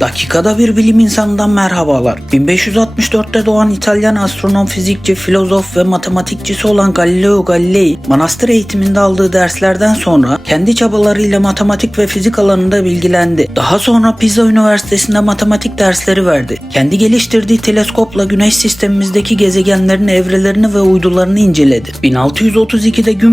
Dakikada bir bilim insanından merhabalar. 1564'te doğan İtalyan astronom, fizikçi, filozof ve matematikçisi olan Galileo Galilei, manastır eğitiminde aldığı derslerden sonra kendi çabalarıyla matematik ve fizik alanında bilgilendi. Daha sonra Pisa Üniversitesi'nde matematik dersleri verdi. Kendi geliştirdiği teleskopla güneş sistemimizdeki gezegenlerin evrelerini ve uydularını inceledi. 1632'de gün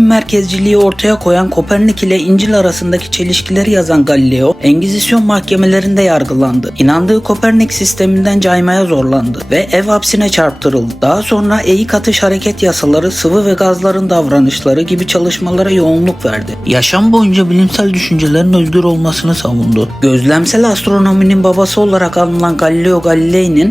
merkezciliği ortaya koyan Kopernik ile İncil arasındaki çelişkileri yazan Galileo, Engizisyon mahkemelerinde yargılandı. İnandığı Kopernik sisteminden caymaya zorlandı ve ev hapsine çarptırıldı. Daha sonra eğik atış hareket yasaları, sıvı ve gazların davranışları gibi çalışmalara yoğunluk verdi. Yaşam boyunca bilimsel düşüncelerin özgür olmasını savundu. Gözlemsel astronominin babası olarak anılan Galileo Galilei'nin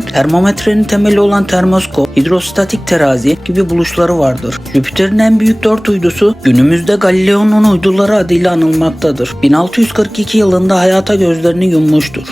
termometrenin temeli olan termoskop, hidrostatik terazi gibi buluşları vardır. Jüpiter'in en büyük dört uydusu günümüzde Galileo'nun uyduları adıyla anılmaktadır. 1642 yılında hayata gözlerini yummuştur.